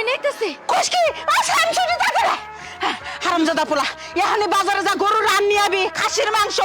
ওই নাইতেছে কষ্টি আসাম ছুটি থাকে না হারামজাদা পোলা এখানে বাজারে যা গরুর রান নিয়ে আবি খাসির মাংস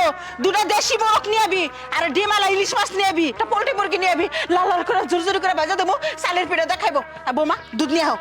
দুটা দেশি মোরগ নিয়ে আবি আর ডিমালা ইলিশ মাছ নিয়ে আবি একটা পোল্ট্রি মুরগি নিয়ে আবি লাল লাল করে জোর জোর করে বাজা দেবো চালের পিঠা দেখাইবো। আর বৌমা দুধ নিয়ে আও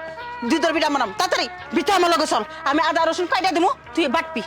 দুধের পিঠা বানাম। তাড়াতাড়ি বিটা আমার লগে চল। আমি আদা রসুন কাইটা দিমু তুই বাটপি।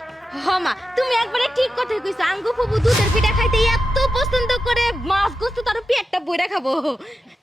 হমা তুমি একবারে ঠিক কথা কইছো। আঙ্গু ফুবু দুধের পিঠা খাইতে এত পছন্দ করে মাছ গোস্ত তার পেটটা বইরা খাব।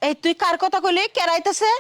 এই তুই কার কথা কইলি কেরাইতেছে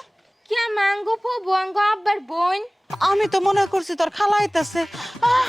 কি আঙ্গু ফুবু আঙ্গু আব্বার বোন? আমি তো মনে করছি তোর খালা আইতাছে। আহ,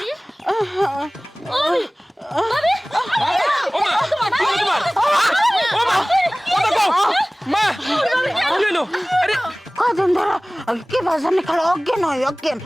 কি হলো আরে। কদিন ধরে? কি বাজানি খালা অজ্ঞান হয় অজ্ঞান।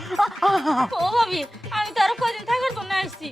ও ভাবি আমি তো আরও কদিন থাকার জন্য আসছি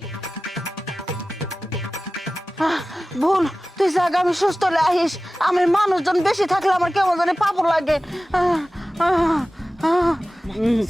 বোন তুই জায়গা আমি সুস্থ হলে আহিস আমি মানুষজন বেশি থাকলে আমার কেমন জানি পাপড় লাগে।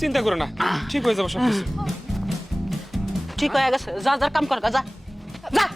চিন্তা করো না। ঠিক হয়ে যাব সব কিছু ঠিক হয়ে গেছে। যা যার কাম কর যা যা।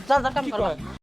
যা যার কাম কর?